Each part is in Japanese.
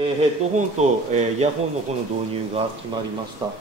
えー、ヘッドホンと、えー、イヤホンの方の導入が決まりました、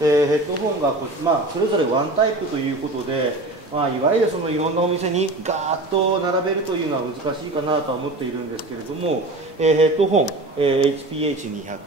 えー、ヘッドホンがこ、まあ、それぞれワンタイプということで、まあ、いわゆるそのいろんなお店にガーッと並べるというのは難しいかなとは思っているんですけれども、えヘッドホン、え HPH200、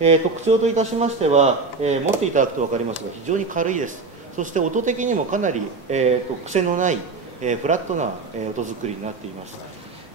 え特徴といたしましては、え持っていただくと分かりますが非常に軽いです。そして音的にもかなり、えーと、癖のない、えフラットな、え音作りになっています、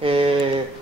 えー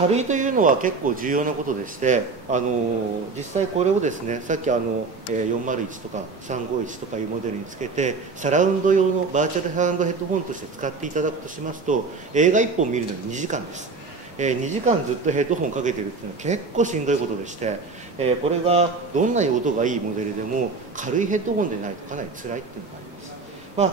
軽いというのは結構重要なことでして、あの実際これをですねさっきあの401とか351とかいうモデルにつけてサラウンド用のバーチャルサラウンドヘッドホンとして使っていただくとしますと映画1本見るのに2時間です、え、2時間ずっとヘッドホンかけてるっていうのは結構しんどいことでして、え、これがどんなに音がいいモデルでも軽いヘッドホンでないとかなり辛いっていうのがあります。まあ、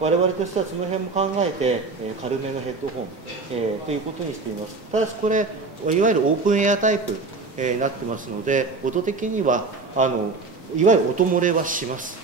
我々としてはその辺も考えて、えー、軽めのヘッドホン、えー、ということにしています。ただしこれいわゆるオープンエアタイプ、えー、になってますので音的にはあのいわゆる音漏れはします、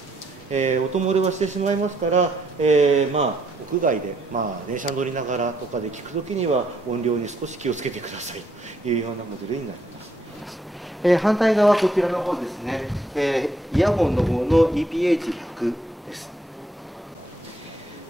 えー、音漏れはしてしまいますから、えー、まあ、屋外で、まあ、電車乗りながらとかで聞くときには音量に少し気をつけてください。というようなモデルになります。えー、反対側こちらの方ですね、えー、イヤホンの方の EPH100 です。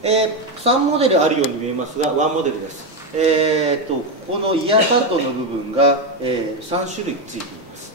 えー、3モデルあるように見えますが1モデルです、えーと、ここのイヤーパッドの部分が、えー、3種類ついています、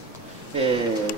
えー、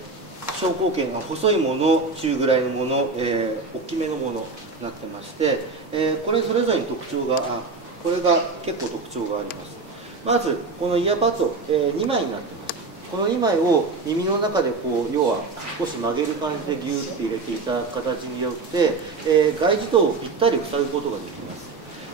小口径が細いもの中ぐらいのもの、えー、大きめのものになってまして、えー、これそれぞれに特徴があこれが結構特徴があります。まずこのイヤーパッド、えー、2枚になってます。この2枚を耳の中でこう要は少し曲げる感じでギューッて入れていた形によって、えー、外耳道をぴったり塞ぐことができます。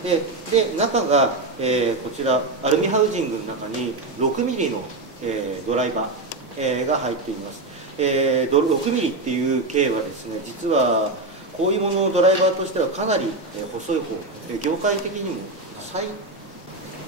でで中が、えー、こちらアルミハウジングの中に 6mm の、えー、ドライバー、えー、が入っています、えー、6mm っていう径はですね実はこういうもののドライバーとしてはかなり、え細い方、え業界的にも最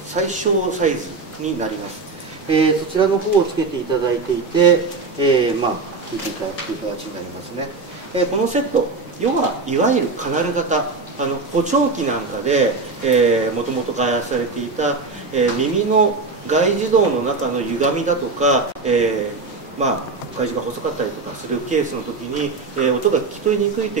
最小サイズになります。えー、そちらの方をつけていただいていて、えー、まあ、聞いていただくという形になりますね。えー、このセット、要はいわゆるカナル型、あの補聴器なんかで、えもともと開発されていた、え耳の外耳道の中の歪みだとか、えまあ、外耳が細かったりとかするケースの時に、え音が聞き取りにくいと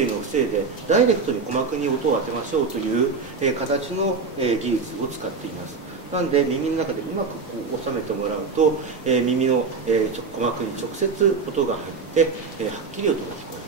いうのを防いでダイレクトに鼓膜に音を当てましょうという、え形の、え技術を使っています。なんで耳の中でうまくこう収めてもらうと、えー、耳の、えー、鼓膜に直接音が入って、えー、はっきり音が聞こ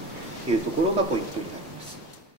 えるというところがポイントになります。